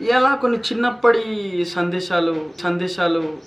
ఇలా కొన్ని చిన్నప్పటి సందేశాలు సందేశాలు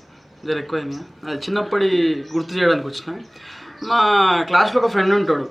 జర ఎక్కువైనాయి అది చిన్నప్పటి గుర్తు చేయడానికి వచ్చిన. మా క్లాస్లో ఒక ఫ్రెండ్ ఉంటాడు.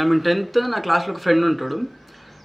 ఐ మీన్ టెన్త్ నా క్లాస్లో ఒక ఫ్రెండ్ ఉంటాడు.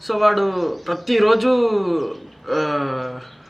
సో వాడు ప్రతిరోజు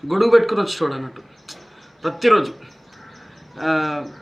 గొడుగు పెట్టుకుని వచ్చేవాడు అన్నట్టు. ప్రతిరోజు.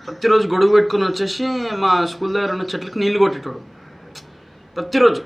ప్రతిరోజు గొడుగు పెట్టుకుని వచ్చేసి మా స్కూల్ దగ్గర ఉన్న చెట్లకు నీళ్ళు కొట్టేటోడు. ప్రతిరోజు.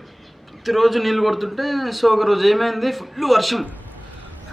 ప్రతిరోజు నీళ్ళు కొడుతుంటే సో ఒక రోజు ఏమైంది? ఫుల్ వర్షం.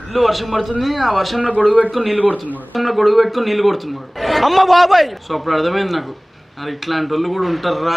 ఫుల్ వర్షం పడుతుంది ఆ వర్షంలో గొడుగు పెట్టుకొని నీళ్ళు కొడుతున్నాడు. వర్షంలో గొడుగు పెట్టుకొని నీళ్ళు కొడుతున్నాడు. అమ్మ బాబాయ్! సో అప్పుడు అర్థమైంది నాకు. మరి ఇట్లాంటి వాళ్ళు కూడా ఉంటారా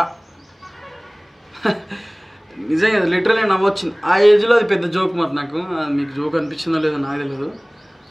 నిజంగా లిటరలీ నవ్వొచ్చింది. ఆ ఏజ్లో అది పెద్ద జోక్ మరి నాకు. అది మీకు జోక్ అనిపించిందో లేదో నాకు తెలియదు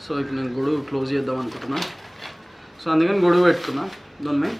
సో ఇప్పుడు నేను గొడుగు క్లోజ్ చేద్దాం అనుకుంటున్నా. సో అందుకని గొడుగు పెట్టుకున్నా దొన్ని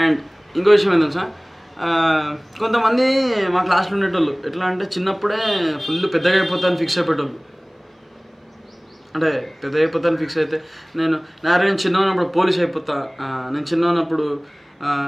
అండ్ ఇంకో విషయం ఏంటో ఆ, కొంతమంది మా క్లాస్లో ఉండేటోళ్ళు ఎట్లా అంటే చిన్నప్పుడే ఫుల్ పెద్దగా అయిపోతాను ఫిక్స్ అయిపోయేటోళ్ళు. అంటే పెద్ద అయిపోతాను ఫిక్స్ అయితే. నేను నారే నేను చిన్న ఉన్నప్పుడు పోలీస్ అయిపోతా. నేను చిన్న ఉన్నప్పుడు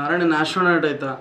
అరే నేను ఆస్ట్రోనాట్ అవుతా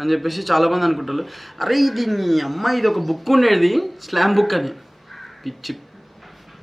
అని చెప్పేసి చాలామంది అనుకుంటారు. అరే ఇది నీ అమ్మ ఇది ఒక బుక్ ఉండేది స్లామ్ బుక్ అని. పిచ్చి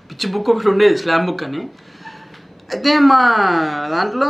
పిచ్చి బుక్ ఒకటి ఉండేది స్లామ్ బుక్ అని. అయితే మా దాంట్లో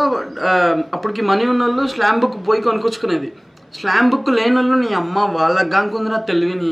అప్పటికి మనీ ఉన్న వాళ్ళు స్లామ్ బుక్ పోయి కొనుక్కొచ్చుకునేది స్లామ్ బుక్ లేని వాళ్ళు నీ అమ్మ వాళ్ళకి కానుకుందిరా తెలివి నీ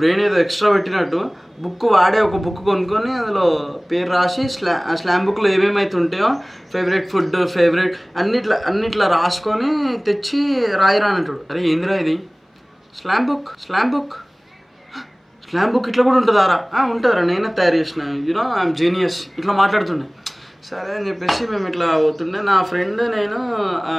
బ్రెయిన్ ఏదో ఎక్స్ట్రా పెట్టినట్టు. బుక్ వాడే ఒక బుక్ కొనుక్కొని అందులో పేరు రాసి స్లా స్లామ్ బుక్లో ఏమేమైతే ఉంటాయో ఫేవరెట్ ఫుడ్ ఫేవరెట్ అన్నిట్లా అన్నిట్లా రాసుకొని తెచ్చి రాయిరా అరే ఏందిరా ఇది? Slam book slam book. Slam book ఇట్లా కూడా ఉంటుందారా? ఉంటుందిరా నేనే తయారు చేసిన. యూనో ఐఎమ్ జీనియస్ ఇట్లా మాట్లాడుతుండే. సరే అని చెప్పేసి మేము ఇట్లా పోతుండే. నా ఫ్రెండ్ నేను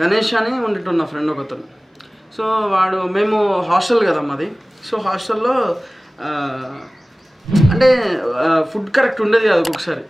గణేష్ అని ఉండేటున్న ఫ్రెండ్ ఒకతను. సో వాడు మేము హాస్టల్ కదా మాది. సో హాస్టల్లో అంటే ఫుడ్ కరెక్ట్ ఉండేది కాదు ఒక్కొక్కసారి.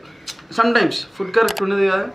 సమ్ టైమ్స్ ఫుడ్ కరెక్ట్ ఉండేది కదా.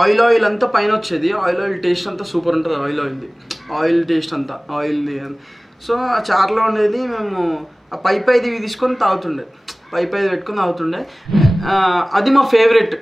ఆయిల్ ఆయిల్ అంతా పైన వచ్చేది. ఆయిల్ ఆయిల్ టేస్ట్ అంతా సూపర్ ఉంటుంది ఆయిల్ ఆయిల్ది ఆయిల్ టేస్ట్ అంతా ఆయిల్ది సో ఆ చార్లో ఉండేది మేము ఆ పై పైది ఇవి తీసుకొని తాగుతుండే. పై పైది పెట్టుకొని తాగుతుండే. అది మా ఫేవరెట్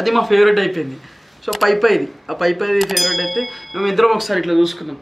అది మా ఫేవరెట్ అయిపోయింది. సో పై పైది. ఆ పై పైది ఫేవరెట్ అయితే మేము ఇద్దరం ఒకసారి ఇట్లా చూసుకున్నాం.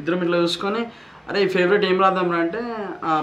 ఇద్దరం ఇట్లా చూసుకొని అరే ఈ ఫేవరెట్ ఏం రాద్దాంరా? అంటే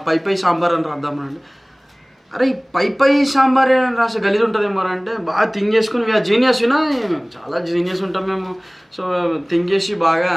పై పై సాంబార్ అని రాద్దాంరా? అంటే అరే ఈ పై పై సాంబార్ అని రాసి గలీజ్ ఉంటుందేమో రా? అంటే బాగా థింక్ చేసుకుని వీఆర్ జీనియస్ వినా? మేము చాలా జీనియస్ ఉంటాం మేము. సో థింక్ చేసి బాగా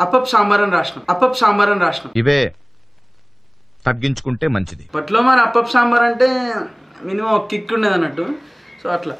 అప్పప్ సాంబార్ అని రాసినాం. అప్పప్ సాంబార్ అని రాసినాం. ఇవే తగ్గించుకుంటే మంచిది. అప్పట్లో మరి అప్పప్ సాంబార్ అంటే మినిమం ఒక కిక్ ఉండేది అన్నట్టు. సో అట్లా.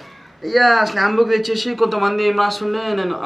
ఇక స్లామ్ బుక్ తెచ్చేసి కొంతమంది ఏం రాస్తుండే నేను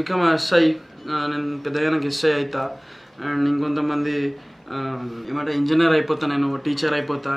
బికమ్ ఎస్ఐ నేను పెద్దగా నాకు అవుతా అండ్ ఇంకొంతమంది ఏమంటే ఇంజనీర్ అయిపోతా నేను టీచర్ అయిపోతా.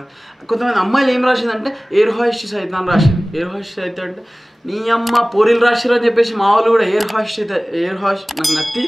కొంతమంది అమ్మాయిలు ఏం రాసిందంటే ఎయిర్ హాస్టెస్ అవుతా అని రాసింది. ఎయిర్ హాస్టెస్ అయితే అంటే నీ అమ్మ పోరీలు రాసిరు అని చెప్పేసి మా వాళ్ళు కూడా ఎయిర్ హాస్టెస్ అయితే ఎయిర్ హాస్ట్ నాకు నత్తి.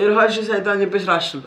ఎయిర్ హాస్టెస్ అవుతా అని చెప్పేసి రాసిండు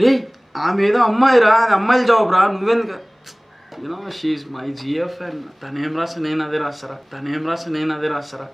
రే ఆమె ఏదో అమ్మాయి రా అది అమ్మాయిల జాబ్ రా నువ్వెందుకు you know she's my GF and తనేం రాస్తా నేను అదే రాస్తారా? తనేం రాస్తా నేను అదే రాస్తారా?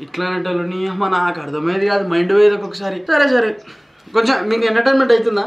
ఇట్లా అనేటోళ్ళు నీ అమ్మ నాకు అర్థమయ్యేది కాదు మైండ్ పోయేది ఒక్కొక్కసారి సరే సరే. కొంచెం మీకు ఎంటర్టైన్మెంట్ అవుతుందా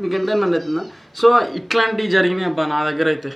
మీకు ఎంటర్టైన్మెంట్ అవుతుందా సో ఇట్లాంటివి జరిగినాయి అబ్బా నా దగ్గర అయితే.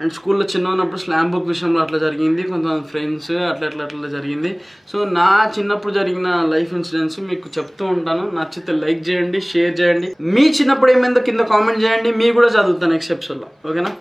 అండ్ స్కూల్లో చిన్న ఉన్నప్పుడు స్లామ్ బుక్ విషయంలో అట్లా జరిగింది కొంతమంది ఫ్రెండ్స్ అట్లా అట్లా అట్లా జరిగింది. సో నా చిన్నప్పుడు జరిగిన లైఫ్ ఇన్సిడెంట్స్ మీకు చెప్తూ ఉంటాను. నచ్చితే లైక్ చేయండి షేర్ చేయండి. మీ చిన్నప్పుడు ఏమైందో కింద కామెంట్ చేయండి. మీ కూడా చదువుతాను నెక్స్ట్ ఎపిసోడ్లో ఓకేనా?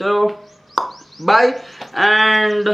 చలో. బాయ్ అండ్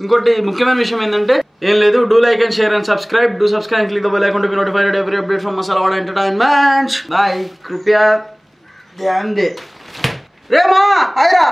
ఇంకోటి ముఖ్యమైన విషయం ఏంటంటే ఏం లేదు do like and share and subscribe do subscribe click the లేకుండా notified every update from Masala Vaada entertainment boy కృపయా ధ్యాన్ దే రేమా హైరా